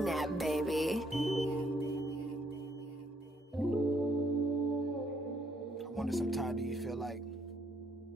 Baby. I wonder sometimes do you feel like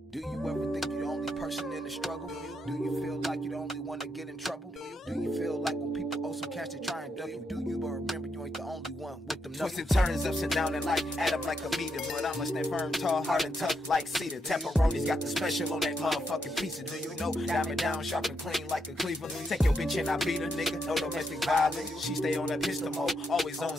do you ever think you're the only person in the struggle? Do you feel like you're the only one to get in trouble? Do you feel like when people some cash they try and double? Do you but remember you ain't the only one with them twists and turns, ups and down and life add up like a meter. But I'ma stand firm, tall, hard and tough like cedar. Tapperoni's got the special on that motherfucking pizza. Do you know? Diamond down, sharp and clean like a cleaver. Take your bitch and I beat her, nigga. No domestic violence. She stay on that pistol mode, always on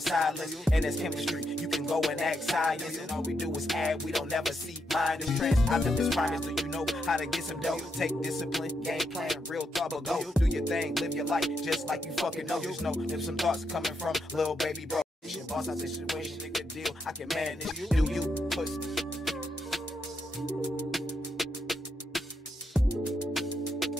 silence. And that's chemistry. You can go and act science, and all we do is add. We don't never see mind is trends. I live this promise. Do you know how to get some dough? Take discipline, game plan, real thought, but go do your thing, live your life just like you fucking know. Just know if some thoughts coming from little baby bro. Boss out situation, nigga deal. I can manage. Do you pussy?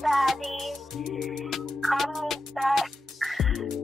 Daddy. Call me back,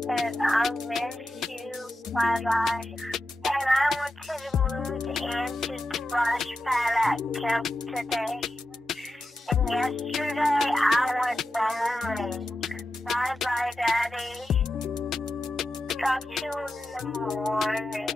and I miss you. And I went to the moon and to the brush pad at camp today. And yesterday I was bowling. Bye bye, Daddy. Talk to you in the morning.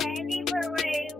Candy parade,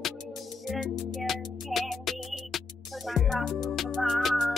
just just candy. With my talking mom.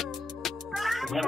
And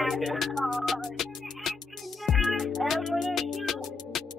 we,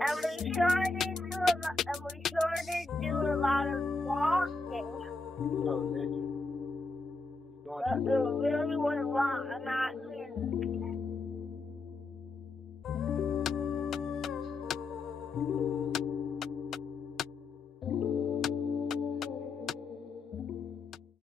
and we